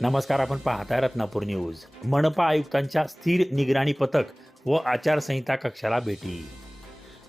नमस्कार आपण पाहताय रत्नापूर न्यूज. मनपा आयुक्तांच्या स्थिर निगराणी पथक व आचारसंहिता कक्षाला भेटी.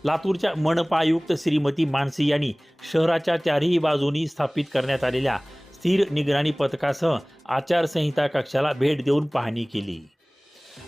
लातूरच्या मनपा आयुक्त श्रीमती मानसी यांनी शहराच्या चारही बाजूनी स्थापित करण्यात आलेल्या स्थिर निगराणी पथकासह आचारसंहिता कक्षाला भेट देऊन पाहणी केली.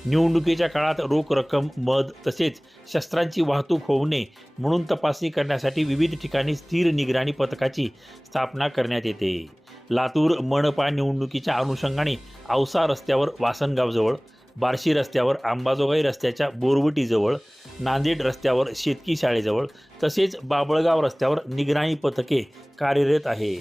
निवडणुकीच्या काळात रोख रक्कम मद तसेच शस्त्रांची वाहतूक होऊ नये म्हणून तपासणी करण्यासाठी विविध ठिकाणी स्थिर निगराणी पथकाची स्थापना करण्यात येते. लातूर मनपा निवडणुकीच्या अनुषंगाने औसा रस्त्यावर वासनगावजवळ बार्शी रस्त्यावर अंबाजोगाई रस्त्याच्या बोरवटीजवळ नांदेड रस्त्यावर शेतकी शाळेजवळ तसेच बाबळगाव रस्त्यावर निगराणी पथके कार्यरत आहे.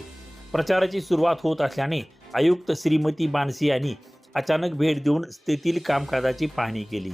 प्रचाराची सुरुवात होत असल्याने आयुक्त श्रीमती बानसी यांनी अचानक भेट देऊन तेथील कामकाजाची पाहणी केली.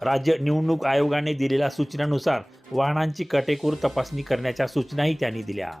राज्य निवडणूक आयोगाने दिलेल्या सूचनानुसार वाहनांची काटेकोर तपासणी करण्याच्या सूचनाही त्यांनी दिल्या.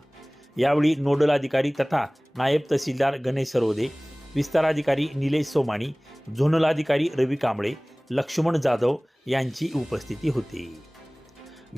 यावेळी नोडल अधिकारी तथा नायब तहसीलदार गणेश सरोदे विस्ताराधिकारी निलेश सोमाणी झोनलाधिकारी रवी कांबळे लक्ष्मण जाधव यांची उपस्थिती होती.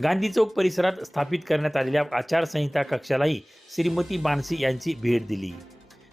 गांधी चौक परिसरात स्थापित करण्यात आलेल्या आचारसंहिता कक्षालाही श्रीमती बानसी यांची भेट दिली.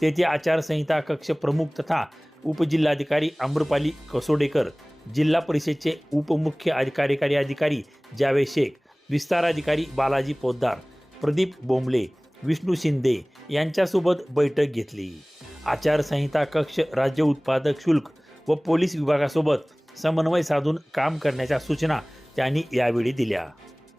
तेथे आचारसंहिता कक्ष प्रमुख तथा उपजिल्हाधिकारी आम्रपाली कसोडेकर जिल्हा परिषदचे उपमुख्य कार्यकारी अधिकारी जावेद शेख विस्ताराधिकारी बालाजी पोद्दार प्रदीप बोंबले विष्णू शिंदे यांच्यासोबत बैठक घेतली. आचारसंहिता कक्ष राज्य उत्पादक शुल्क व पोलीस विभागासोबत समन्वय साधून काम करण्याच्या सूचना त्यांनी यावेळी दिल्या.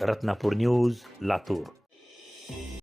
रत्नापूर न्यूज लातूर.